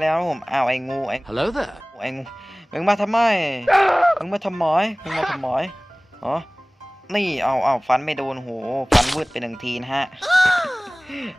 แล้วผมอ้าวไอ้งูไอ้ Hello there. ไอ้งูมึงมาทำไมมึงมาทำหมอยมึงมาทำหมอยอ๋อนี่เอาเอาฟันไม่โดนโหฟันวืดไปหนึ่งทีนะฮะ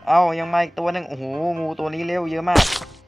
เอายังมาอีกตัวหนึ่งโอ้โหงูตัวนี้เร็วเยอะมาก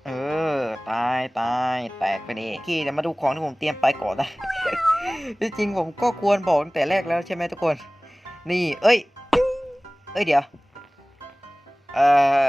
เออ ตายตายแตกไปดิโอเคเดี๋ยวมาดูของที่ผมเตรียมไปก่อนนะที่จริงผมก็ควรบอกตั้งแต่แรกแล้วใช่ไหมทุกคน นี่ เอ้ย เอ้ยเดี๋ยว เอ่อ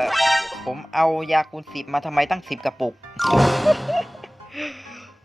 ผมเอายาคูณสิบมาทำไมตั้งสิบกระปุก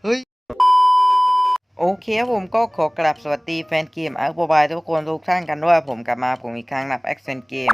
เฮ้ย โอเคครับผมก็ขอกราบสวัสดีแฟนเกมอาร์โบบายทุกคนทุกท่านกันด้วยผมกลับมาผมอีกครั้งนับแอคเซนเกม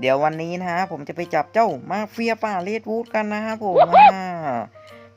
เดี๋ยววันนี้นะฮะผมจะไปจับเจ้ามาเฟียป่าเลดวูดกันนะครับผม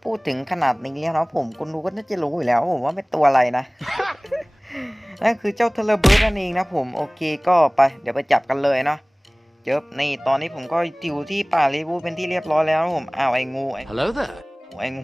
พูดถึงขนาดนี้แล้วเนาะผมคุณดูก็น่าจะรู้อยู่แล้วผมว่าเป็นตัวอะไรนะนั่นคือเจ้าเทเลเบิร์ดนั่นเองนะผมโอเคก็ไป เดี๋ยวไปจับกันเลยเนาะ เจบนี่ตอนนี้ผมก็อยู่ที่ป่าเลดวูดเป็นที่เรียบร้อยแล้วนะผมอ้าวไอ้งูไอ้ Hello there. ไอ้งู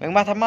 มึงมาทำไม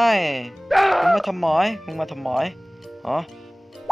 มึงมาทำหมอยมึงมาทำหมอยอ๋อ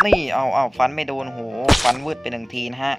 นี่เอาเอาฟันไม่โดนโหฟันวืดไปหนึ่งทีนะฮะ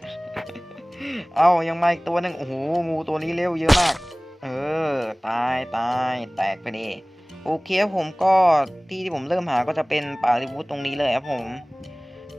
เอายังมาอีกตัวหนึ่งโอ้โหงูตัวนี้เร็วเยอะมาก เออ ตายตายแตกไปดิโอเคครับผมก็ที่ที่ผมเริ่มหาก็จะเป็นป่าเรดวูดตรงนี้เลยครับผม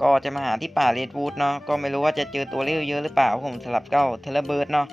ก็จะมาหาที่ป่าเรดวูดเนาะก็ไม่รู้ว่าจะเจอตัวเร็วเยอะหรือเปล่าผมสลับเก้าเทเลเบิร์ดเนาะ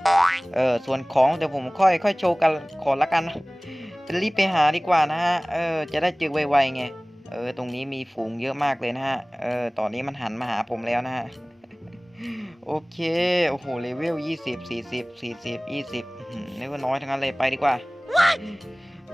เออส่วนของเดี๋ยวผมค่อยค่อยโชว์กันขอละกันนะจะรีบไปหาดีกว่านะฮะเออจะได้เจอไวๆไงเออตรงนี้มีฝูงเยอะมากเลยนะฮะเออตอนนี้มันหันมาหาผมแล้วนะฮะโอเคโอ้โหเลเวลยี่สิบสี่สิบสี่สิบยี่สิบนึกว่าน้อยทั้งนั้นเลยไปดีกว่า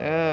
เออ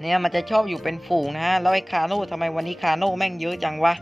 เนี่ยมันจะชอบอยู่เป็นฝูงนะฮะแล้วไอ้คาโน่ทำไมวันนี้คาโน่แม่งเยอะจังวะ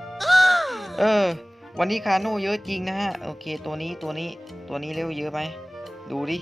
เออ วันนี้คาโน่เยอะจริงนะฮะ โอเค ตัวนี้ตัวนี้ตัวนี้เลเวเยอะไหม ดูดิ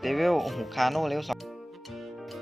เลเวลโอ้โหคาโน่เลเวสอง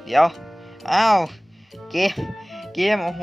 เดี๋ยว อ้าว เกม เกม โอ้โห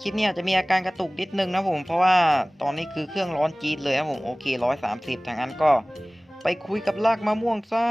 คลิปเนี่ยจะมีอาการกระตุกนิดนึงนะผม เพราะว่าตอนนี้คือเครื่องร้อนจี๊ดเลยครับผม โอเคร้อยสามสิบทางนั้นก็ ไปคุยกับลากมะม่วงซะ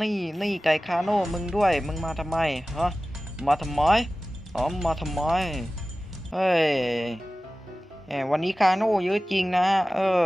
นี่นี่ไก่คาโน่มึงด้วย มึงมาทำไม ฮะ มาทำไม อ๋อ มาทำไม เฮ้ย แหมวันนี้คาโน่เยอะจริงนะเออ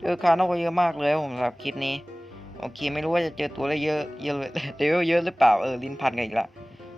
เจอคาโน่เยอะมากเลยผมสำหรับคลิปนี้โอเคไม่รู้ว่าจะเจอตัวอะไรเยอะเยอะเลเวลเยอะหรือเปล่าเออลิ้นพันกันอีกละ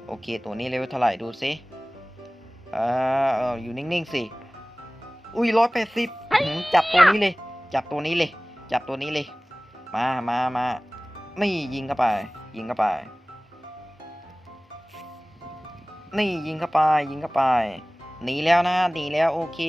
โอเค ตัวนี้เลเวลเท่าไหร่ดูสิอ่าเอออยู่นิ่งๆสิอุ้ยร้อยแปดสิบจับตัวนี้เลย จับตัวนี้เลย จับตัวนี้เลย มามามานี่ยิงเข้าไป ยิงเข้าไป นี่ยิงเข้าไปยิงเข้าไปหนีแล้วนะหนีแล้วโอเค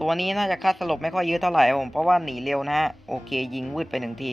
ตัวนี้น่าจะค่าสลบไม่ค่อยเยอะเท่าไหร่ผมเพราะว่าหนีเร็วนะฮะโอเค ยิงวืดไปหนึ่งที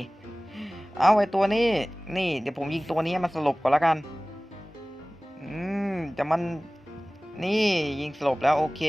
เอาไอ้ตัวนี้ นี่เดี๋ยวผมยิงตัวนี้มันสลบก่อนละกัน อืมแต่มันนี่ยิงสลบแล้วโอเค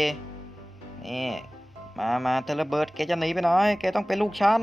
นี่มามาเทเลเบิร์ดแกจะหนีไปไหนแกต้องเป็นลูกฉัน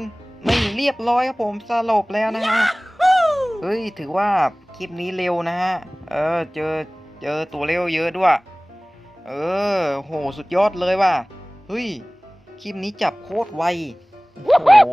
นี่เรียบร้อยครับผมสลบแล้วนะฮะเฮ้ยถือว่าคลิปนี้เร็วนะฮะเออเจอเจอตัวเร็วเยอะด้วย เออ โหสุดยอดเลยว่ะ เฮ้ย คลิปนี้จับโคตรไว โอ้โห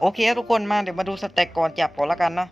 โอเคทุกคนมาเดี๋ยวมาดูสเต็กก่อนจับก่อนละกันนะ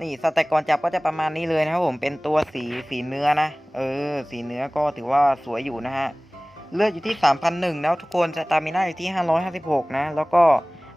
นี่สเต็กก่อนจับก็จะประมาณนี้เลยนะครับผมเป็นตัวสีสีเนื้อนะ เออ สีเนื้อก็ถือว่าสวยอยู่นะฮะ เลือดอยู่ที่ 3,001แล้วทุกคนสตามิน่าอยู่ที่ 556 นะ แล้วก็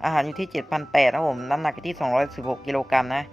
อาหารอยู่ที่ 7,800นะครับผม น้ำหนักอยู่ที่ 216 กิโลกรัมนะ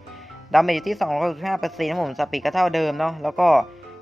ดาเมจอยู่ที่ 265เปอร์เซ็นต์นะผม สปีดก็เท่าเดิมเนาะ แล้วก็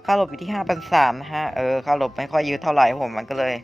ค่าหลบอยู่ที่5,300นะฮะ เออ ค่าหลบไม่ค่อยเยอะเท่าไหร่ผมมันก็เลย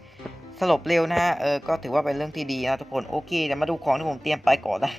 สลบเร็วนะฮะ เออ ก็ถือว่าเป็นเรื่องที่ดีนะทุกคน โอเค เดี๋ยวมาดูของที่ผมเตรียมไปก่อนนะ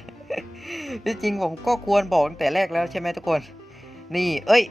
ที่จริงผมก็ควรบอกตั้งแต่แรกแล้วใช่ไหมทุกคน นี่ เอ้ย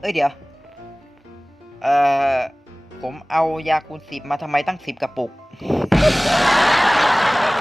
เอ้ยเดี๋ยว เอ่อ ผมเอายาคูณสิบมาทำไมตั้งสิบกระปุก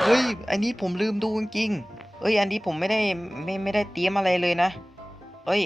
เฮ้ย อันนี้ผมลืมดูจริง เอ้ย อันนี้ผมไม่ได้ไม่ไม่ได้เตรียมอะไรเลยนะ เอ้ย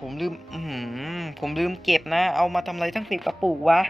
ผมลืม อือหือผมลืมเก็บนะ เอามาทำอะไรตั้งสิบกระปุกวะ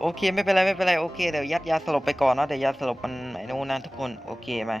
โอเคไม่เป็นไรไม่เป็นไรโอเคเดี๋ยวยัดยาสลบไปก่อนเนาะเดี๋ยวยาสลบมันไอ้นู่นนะทุกคนโอเคไหม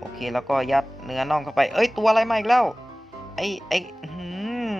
โอเคแล้วก็ยัดเนื้อน่องเข้าไป เอ้ยตัวอะไรมาอีกแล้ว ไอ้ไอ้หื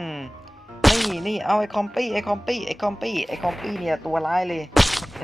อนี่นี่เอาไอ้คอมปี้ไอ้คอมปี้ไอ้คอมปี้ไอ้คอมปี้เนี่ยตัวร้ายเลย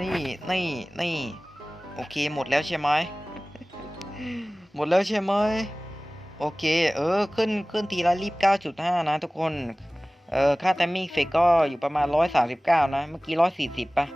นี่นี่นี่โอเคหมดแล้วใช่ไหมหมดแล้วใช่ไหม โอเค เออ ขึ้นขึ้นทีละรีบ 9.5 นะทุกคน เออ ค่าแตมมิ่งเฟกก็อยู่ประมาณ 139 นะ เมื่อกี้ 140 ป่ะ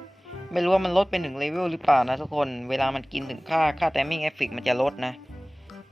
ไม่รู้ว่ามันลดเป็นถึงเลเวลหรือเปล่านะทุกคน เวลามันกินถึงค่าค่า timing effect มันจะลดนะ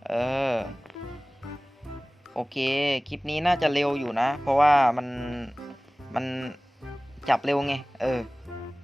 เออ โอเค คลิปนี้น่าจะเร็วอยู่นะ เพราะว่ามัน มันจับเร็วไง เออ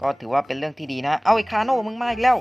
ก็ถือว่าเป็นเรื่องที่ดีนะ เอาไอ้คาโน่มึงมาอีกแล้ว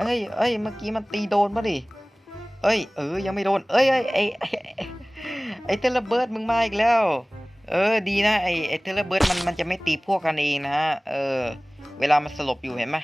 เอ้ยเอ้ย เมื่อกี้มันตีโดนปะดิ เอ้ย เออ ยังไม่โดน เอ้ยเอ้ยไอ้ไอ้ไอเทเลเบิร์ดมึงมาอีกแล้ว เออ ดีนะไอ้ไอ้เทเลเบิร์ดมันมันจะไม่ตีพวกกันเองนะฮะ เออ เวลามันสลบอยู่เห็นไหม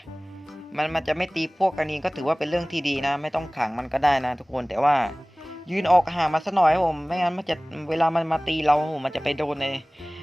มันมันจะไม่ตีพวกกันเองก็ถือว่าเป็นเรื่องที่ดีนะ ไม่ต้องขังมันก็ได้นะทุกคน แต่ว่า ยืนออกห่างมาสักหน่อยผม ไม่งั้นมันจะเวลามันมาตีเราผมมันจะไปโดนใน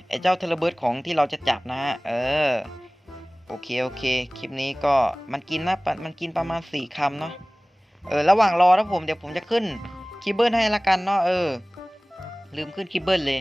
ไอ้เจ้าเทเลเบิร์ดของที่เราจะจับนะฮะ เออ โอเค โอเค คลิปนี้ก็มันกินนะปะมันกินประมาณสี่คำเนาะ เออระหว่างรอนะผมเดี๋ยวผมจะขึ้นคิบเบิลให้ละกันเนาะเออ ลืมขึ้นคิบเบิลเลย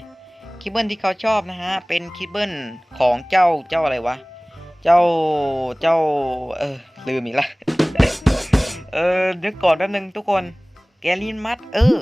คิบเบิลที่เขาชอบนะฮะเป็นคิบเบิลของเจ้าเจ้าอะไรวะ เจ้าเจ้า เออลืมอีกละเออนึกก่อนแป๊บนึงทุกคนแกลินมัดเออ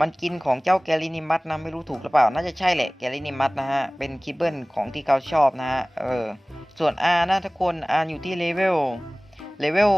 มันกินของเจ้าแกลินิมัสนะไม่รู้ถูกหรือเปล่า น่าจะใช่แหละแกลินิมัสนะฮะเป็นคิบเบิลของที่เขาชอบนะฮะเออส่วน R นะทุกคน R อยู่ที่เลเวล เลเวล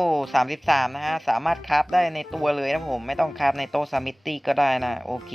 33 นะฮะ สามารถคราฟได้ในตัวเลยนะผม ไม่ต้องคราฟในโต๊ะซามิตตี้ก็ได้นะ โอเค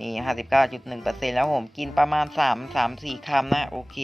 นี่ 59.1%แล้วผมกินประมาณ 3 3 4คำนะ โอเค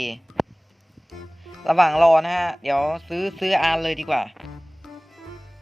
ระหว่างรอนะฮะ เดี๋ยวซื้อซื้อ R เลยดีกว่า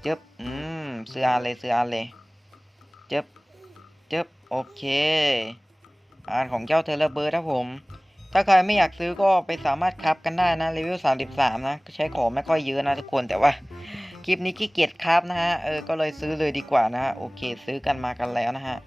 เจ็บอืม ซื้อ R เลยซื้อ R เลยเจ็บเจ็บโอเคอ่านของเจ้าเทเลเบิร์ดครับผม ถ้าใครไม่อยากซื้อก็ไปสามารถคับกันได้นะเลเวล33 นะใช้ของไม่ค่อยเยอะนะทุกคนแต่ว่าคลิปนี้ขี้เกียจครับนะฮะเออก็เลยซื้อเลยดีกว่านะฮะโอเค ซื้อกันมากันแล้วนะฮะ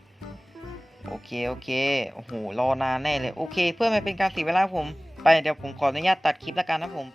โอเคโอเคโอ้โหรอนานแน่เลยโอเค เพื่อไม่เป็นการเสียเวลาผมไปเดี๋ยวผมขออนุญาตตัดคลิปแล้วกันนะผม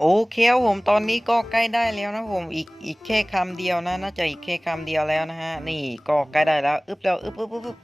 โอเคครับผมตอนนี้ก็ใกล้ได้แล้วนะผมอีกอีกแค่คำเดียวนะน่าจะอีกแค่คำเดียวแล้วนะฮะนี่ก็ใกล้ได้แล้วอึ๊บแล้วอึ๊บอึ๊บอึ๊บ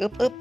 อึ๊บอึ๊บ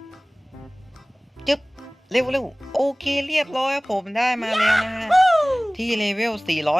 เร็วเร็วโอเคเรียบร้อยครับผมได้มาแล้วนะฮะที่เลเวล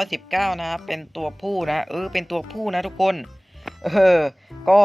419 นะครับเป็นตัวผู้นะ เออ เป็นตัวผู้นะทุกคน เออ ก็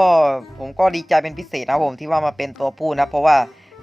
ผมก็ดีใจเป็นพิเศษนะผมที่ว่ามาเป็นตัวผู้นะ เพราะว่า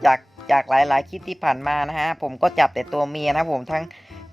จากจากหลายๆคลิปที่ผ่านมานะฮะ ผมก็จับแต่ตัวเมียนะผมทั้ง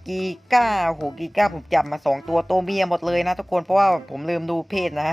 กีก้าโหกีก้าผมจับมาสองตัวตัวเมียหมดเลยนะทุกคนเพราะว่าผมลืมดูเพศนะ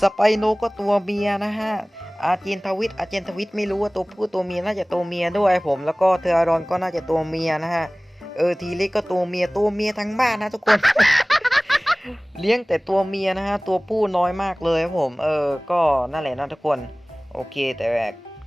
สไปโนก็ตัวเมียนะฮะ อาร์เจนทวิตอาเจนทวิตไม่รู้ว่าตัวผู้ตัวเมียน่าจะตัวเมียด้วยผม แล้วก็เทอรอนก็น่าจะตัวเมียนะฮะ เออทีเล็กก็ตัวเมียตัวเมียทั้งบ้านนะทุกคน เลี้ยงแต่ตัวเมียนะฮะตัวผู้น้อยมากเลยครับผม เออ ก็นั่นแหละนะทุกคน โอเค แต่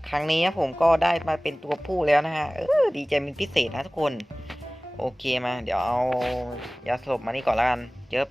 ครั้งนี้ผมก็ได้มาเป็นตัวผู้แล้วนะฮะ เออดีใจเป็นพิเศษนะทุกคน โอเคมา เดี๋ยวเอายาสลบมานี่ก่อนละกันเจ็บ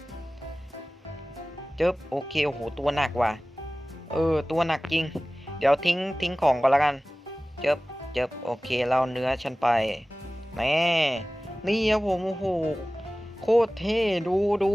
เจ็บโอเคโอ้โหตัวหนักว่ะ เออ ตัวหนักจริง เดี๋ยวทิ้งทิ้งของก่อนละกัน เจ็บเจ็บโอเคเราเนื้อฉันไปแม่นี่ครับผมโอ้โหโคตรเท่ดูดู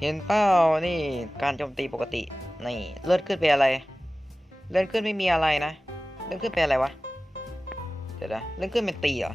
เห็นเปล่านี่การโจมตีปกตินี่เลื่อนขึ้นไปอะไร เลื่อนขึ้นไม่มีอะไรนะ เลื่อนขึ้นไปอะไรวะเดี๋ยวนะเลื่อนขึ้นเป็นตีเหรอ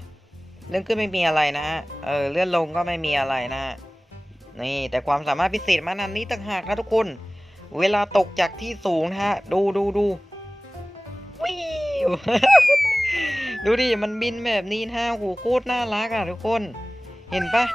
เลื่อนขึ้นไม่มีอะไรนะฮะเออเลื่อนลงก็ไม่มีอะไรนะฮะนี่แต่ความสามารถพิเศษมันอันนี้ต่างหากนะทุกคน เวลาตกจากที่สูงนะฮะ ดูดูดูวิวดูดิ มันบินแบบนี้นะฮะโอ้โหโคตรน่ารักอะทุกคน เห็นปะ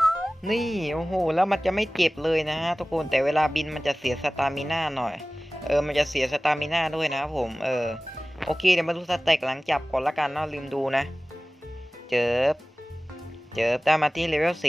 นี่โอ้โหแล้วมันจะไม่เจ็บเลยนะฮะทุกคนแต่เวลาบินมันจะเสียสตามิน่าหน่อย เออมันจะเสียสตามิน่าด้วยนะครับผมเออโอเคเดี๋ยวมาดูสเต็กหลังจับก่อนละกันนะลืมดูนะ เจิบเจิบได้มาที่เลเวล4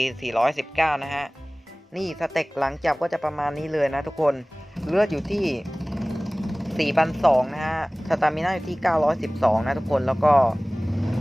419 นะฮะ นี่สเต็กหลังจับก็จะประมาณนี้เลยนะทุกคน เลือดอยู่ที่ 4,200 นะฮะสตามิน่าอยู่ที่ 912 นะทุกคน แล้วก็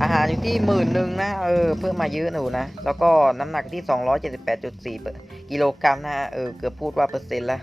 อาหารอยู่ที่หมื่นหนึ่งนะ เออ เพิ่มมาเยอะหนูนะ แล้วก็น้ำหนักที่ 278.4 กิโลกรัมนะฮะ เออ เกือบพูดว่าเปอร์เซ็นต์ละ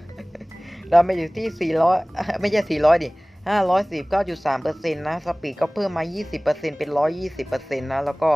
เรามาอยู่ที่ 400 ไม่ใช่ 400 ดิ519.3%นะ สปีดก็เพิ่มมา 20%เป็น 120%นะ แล้วก็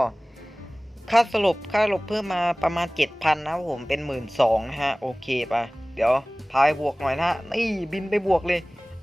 ค่าสลบค่าสลบเพิ่มมาประมาณ 7,000 นะผมเป็น 12,000นะฮะ โอเคปะ เดี๋ยวพายบวกหน่อยนะฮะนี่บินไปบวกเลย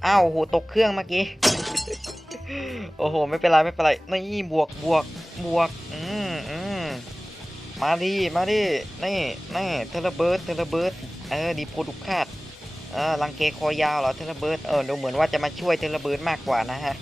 อ้าวโหตกเครื่องเมื่อกี้โอ้โห ไม่เป็นไรไม่เป็นไรนี่บวกบวกบวกอืมอืมมาดิมาดินี่นี่เทเลเบิร์ดเทเลเบิร์ดเออดีโพดุคาดเออลังเกคอยาวเหรอเทเลเบิร์ดเออดูเหมือนว่าจะมาช่วยเทเลเบิร์ดมากกว่านะฮะ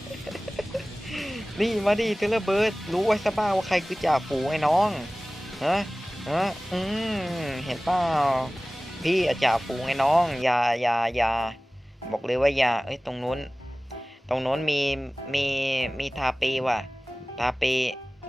นี่มาดิเทเลเบิร์ดรู้ไว้ซะบ้างว่าใครคือจ่าฝูงไอ้น้องฮะฮะอืมเห็นเปล่า พี่อะจ่าฝูงไอ้น้องอย่าอย่าอย่าบอกเลยว่าอย่าเอ้ยตรงนู้น ตรงโน้นมีมีมีทาปีว่ะ ทาปี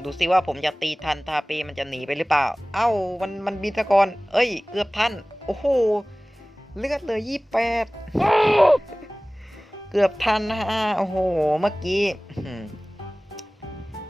ดูสิว่าผมจะตีทันทาปีมันจะหนีไปหรือเปล่า เอ้ามันมันบินตะกอนเอ้ย เกือบทันโอ้โหเลือดเลยยี่แปดเกือบทันนะฮะโอ้โห เมื่อกี้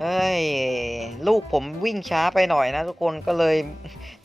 เฮ้ย ลูกผมวิ่งช้าไปหน่อยนะทุกคนก็เลย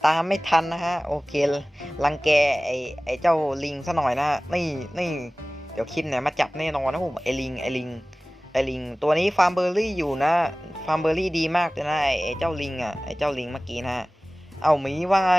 ตามไม่ทันนะฮะ โอเครังแกไอไอเจ้าลิงซะหน่อยนะนี่นี่เดี๋ยวคลิปเนี่ยมาจับแน่นอนนะผมไอลิงไอลิงไอลิง ตัวนี้ฟาร์มเบอร์รี่อยู่นะฟาร์มเบอร์รี่ดีมากเลยนะไอเจ้าลิงอะไอเจ้าลิงเมื่อกี้นะฮะเอาหมีว่าไง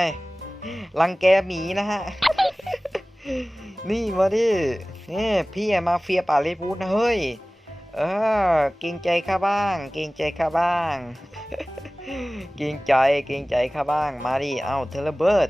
รังแกหมีนะฮะนี่มาดินี่พี่มาเฟียป่าเลดวูดนะเฮ้ย เออเกรงใจข้าบ้าง เกรงใจข้าบ้าง เกรงใจเกรงใจข้าบ้าง มาดิ เอ้าเทเลเบิร์ด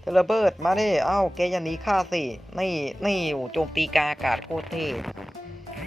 เทเลเบิร์ดมาดิ เอ้าแกอย่าหนีข้าสิ นี่นี่โอ้โจมตีกาอากาศโคตรเท่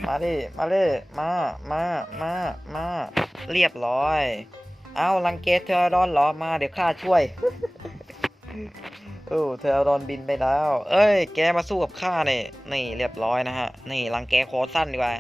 มาดิ มาเลยมา มา มา มา เรียบร้อย เอ้ารังเกตเทอร์ดอนหรอ มาเดี๋ยวข้าช่วยโอ้เทอร์ดอนบินไปแล้ว เอ้ย แกมาสู้กับข้าเนี่ยนี่เรียบร้อยนะฮะ นี่รังแกคอสั้นดีกว่า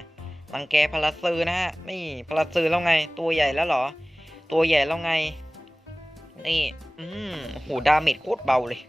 รังแกพลาซือนะฮะ นี่พลาซือแล้วไง ตัวใหญ่แล้วเหรอ ตัวใหญ่แล้วไง นี่ อืมโหดาเมจโคตรเบาเลย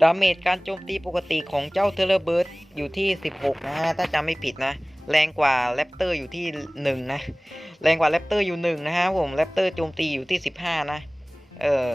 ดาเมจการโจมตีปกติของเจ้าเทเลเบิร์ดอยู่ที่ 16 นะฮะ ถ้าจำไม่ผิดนะ แรงกว่าแรปเตอร์อยู่ที่ 1 นะ แรงกว่าแรปเตอร์อยู่ 1 นะฮะผมแรปเตอร์โจมตีอยู่ที่ 15 นะ เออ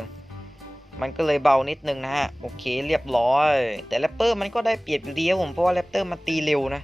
มันก็เลยเบานิดนึงนะฮะ โอเคเรียบร้อย แต่แรปเตอร์มันก็ได้เปรียบอยู่ดีครับผมเพราะว่าแรปเตอร์มันตีเร็วนะ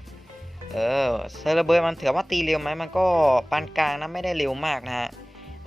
เออเซเลเบิร์มันถือว่าตีเร็วไหมมันก็ปานกลางนะไม่ได้เร็วมากนะฮะ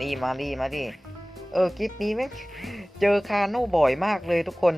นี่มาดิมาดิเออคลิปนี้ไม่เจอคาโน่บ่อยมากเลยทุกคน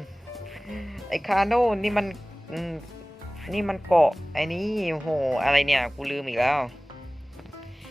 ไอคาโน่นี่มันนี่มันเกาะไอ้นี่โอ้โหอะไรเนี่ยกูลืมอีกแล้ว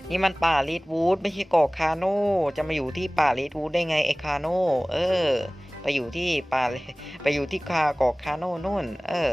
นี่มันป่าลีดวูดไม่ใช่เกาะคาโน่จะมาอยู่ที่ป่าลีดวูดได้ไงไอคาโน่เออ ไปอยู่ที่ป่าไปอยู่ที่คาเกาะคาโน่นู่น เออ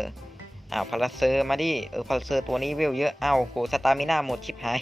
อ้าวพาราเซอร์มาดิ เออพาราเซอร์ตัวนี้เวลเยอะ อ้าวโหสตามิน่าหมดชิบหาย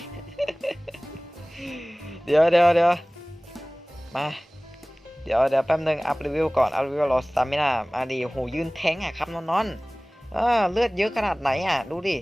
เดี๋ยวเดี๋ยวเดี๋ยวมา เดี๋ยวเดี๋ยวแป๊บนึงอัพรีวิวก่อนอัพรีวิวรอสตามิน่ามาดิโหยืนแทงอะครับนอนนอนๆอ่าเลือดเยอะขนาดไหนอะ ดูดิ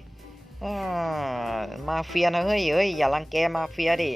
มาเฟียนะเฮ้ยเอ้ยอย่ารังแกมาเฟียดิ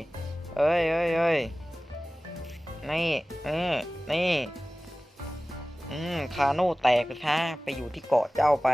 เอ้ยเอ้ยเอ้ยนี่เออนี่ อืม คาโน่แตกเลยฮะไปอยู่ที่เกาะเจ้าไป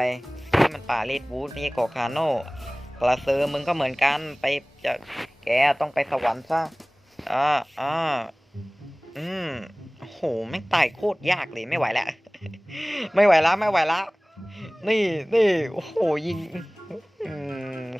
มันป่าเลดวูดไม่ใช่เกาะคาโน่ปลาเซอร์มึงก็เหมือนกันไปจะแกต้องไปสวรรค์ซะอ่าอ่าอืมโอ้โหแม่งตายโคตรยากเลยไม่ไหวแล้ว ไม่ไหวแล้วไม่ไหวแล้วนี่นี่โอ้โหยิง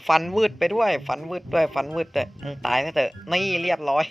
ฟันวืดไปด้วย ฟันวืดด้วย ฟันวืดด้วยมึงตายซะเถอะนี่เรียบร้อย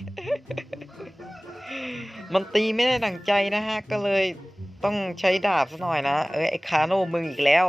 มันตีไม่ได้ดั่งใจนะฮะ ก็เลยต้องใช้ดาบซะหน่อยนะ เอ้ยไอคาโน่มึงอีกแล้ว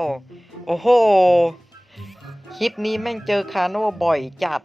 โอ้โห คลิปนี้แม่งเจอคาโน่บ่อยจัด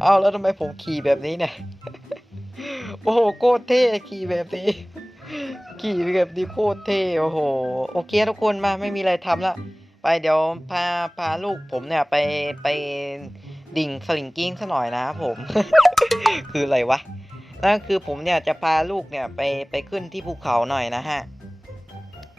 เอาแล้วทำไมผมขี่แบบนี้เนี่ย โอ้โห โคตรเท่ขี่แบบนี้ ขี่แบบนี้โคตรเท่ โอ้โห โอเคทุกคนมาไม่มีอะไรทำละ ไปเดี๋ยวพาพาลูกผมเนี่ยไปไปดิ่งสลิงกิ้งซะหน่อยนะครับผม คืออะไรวะนั่นคือผมเนี่ยจะพาลูกเนี่ยไปไปขึ้นที่ภูเขาหน่อยนะฮะ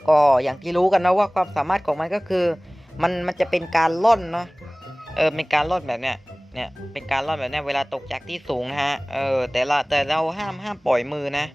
ก็อย่างที่รู้กันนะว่าความสามารถของมันก็คือ มันมันจะเป็นการล่อนเนาะเออเป็นการล่อนแบบเนี้ยเนี่ยเป็นการล่อนแบบเนี้ยเวลาตกจากที่สูงนะฮะเออแต่ละแต่เราห้ามห้ามปล่อยมือนะ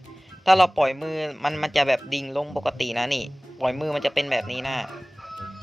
ถ้าเราปล่อยมือมันมันจะแบบดิ่งลงปกตินะนี่ ปล่อยมือมันจะเป็นแบบนี้นะ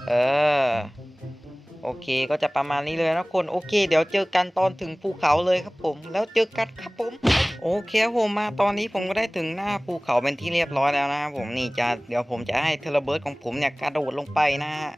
เออ โอเคก็จะประมาณนี้เลยนะคนโอเค เดี๋ยวเจอกันตอนถึงภูเขาเลยครับผม แล้วเจอกันครับผม โอเคผมมาตอนนี้ผมก็ได้ถึงหน้าภูเขาเป็นที่เรียบร้อยแล้วนะครับผมนี่จะเดี๋ยวผมจะให้เทเลเบิร์ดของผมเนี่ยกระโดดลงไปนะฮะ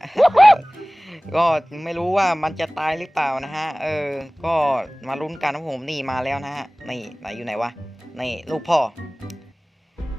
ก็ไม่รู้ว่ามันจะตายหรือเปล่านะฮะ เออ ก็มาลุ้นกันนะผมนี่มาแล้วนะฮะนี่ไหนอยู่ไหนวะนี่ลูกพ่อ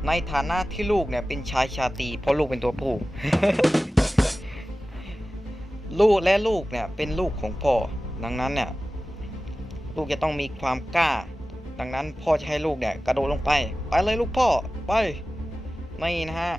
ในฐานะที่ลูกเนี่ยเป็นชายชาตรีเพราะลูกเป็นตัวผู้ ลูกและลูกเนี่ยเป็นลูกของพ่อ ดังนั้นเนี่ยลูกจะต้องมีความกล้า ดังนั้นพ่อจะให้ลูกเนี่ยกระโดดลงไป ไปเลยลูกพ่อไปนี่นะฮะ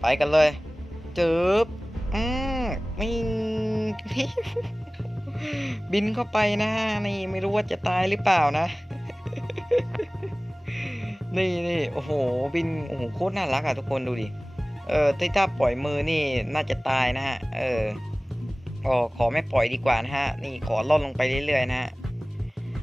ไปกันเลยเจิบอืมไม่บินเข้าไปนะฮะนี่ไม่รู้ว่าจะตายหรือเปล่านะ นี่นี่โอ้โหบินโอ้โหโคตรน่ารักอะทุกคนดูดิเออถ้าปล่อยมือนี่น่าจะตายนะฮะเออ ออขอไม่ปล่อยดีกว่านะฮะ นี่ขอล่อนลงไปเรื่อยๆนะฮะ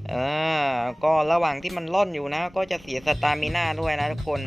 เออก็ระหว่างที่มันล่อนอยู่นะ ก็จะเสียสตามิน่าด้วยนะทุกคน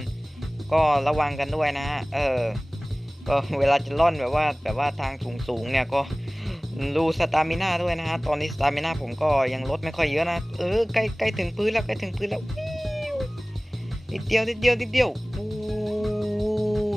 ก็ระวังกันด้วยนะฮะ เออ ก็เวลาจะล่อนแบบว่าแบบว่าทางสูงๆเนี่ยก็ดูสตามิน่าด้วยนะฮะ ตอนนี้สตามิน่าผมก็ยังลดไม่ค่อยเยอะนะ เออ ใกล้ใกล้ถึงพื้นแล้วใกล้ถึงพื้นแล้ววิวนิดเดียวนิดเดียวนิดเดียวปู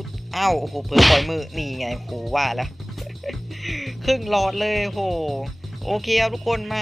ดอ้าวโอ้โหเผลอปล่อยมือ นี่ไงโหว่าแล้ว ครึ่งหลอดเลยโห โอเคครับทุกคนมา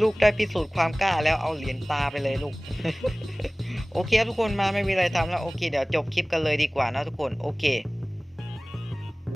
ลูกได้พิสูจน์ความกล้าแล้วเอาเหรียญตาไปเลยลูก โอเคครับทุกคนมาไม่มีอะไรทำแล้วโอเคเดี๋ยวจบคลิปกันเลยดีกว่านะทุกคนโอเค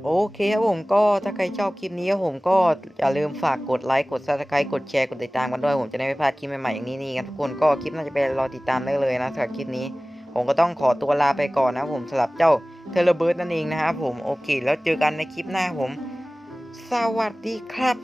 โอเคครับผมก็ถ้าใครชอบคลิปนี้ผมก็อย่าลืมฝากกดไลค์กด subscribe กดแชร์กดติดตามกันด้วย ผมจะได้ไม่พลาดคลิปใหม่ๆอย่างนี้นี่กันทุกคนก็คลิปน่าจะไปรอติดตามได้เลยนะสำหรับคลิปนี้ ผมก็ต้องขอตัวลาไปก่อนนะผมสำหรับเจ้าเทเลเบิร์ดนั่นเองนะครับผมโอเค แล้วเจอกันในคลิปหน้าผม สวัสดีครับ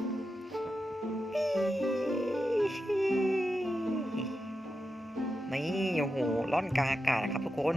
นี่ โอ้โห ร่อนกลางอากาศนะครับทุกคน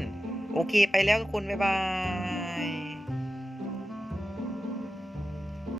โอเคไปแล้วทุกคน บ๊ายบาย